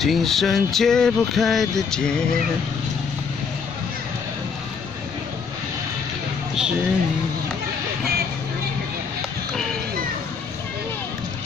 今生解不开的结，是你。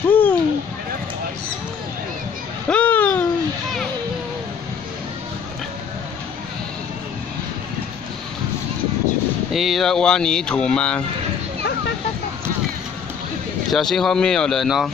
呜，嗯。你在挖泥土吗？小心后面有人哦。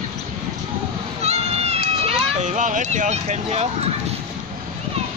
北方来条天条。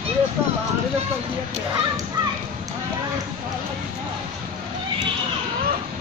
你在干嘛？你在上天条。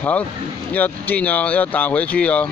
好，要进哦，要打回去哦。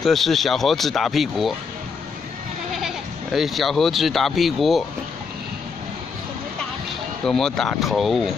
这是小猴子打屁股。哎，小猴子打屁股。怎么打头？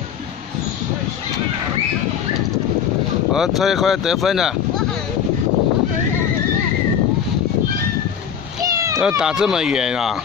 哦，他快得分了。要打这么远啊！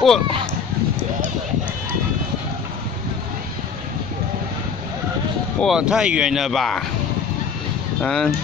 哇！哇，太远了吧？嗯。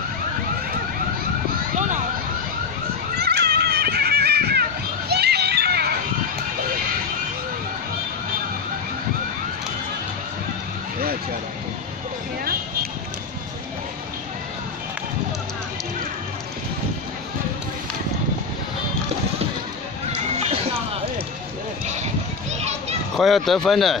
快要得分了，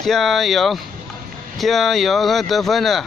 加油，加油，快得分了，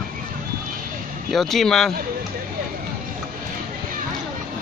有进吗？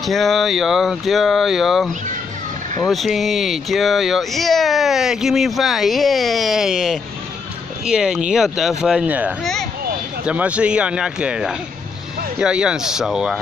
加油，加油，吴心怡，加油，耶，Give me five，耶，耶，你又得分了，怎么是要那个了？要用手啊？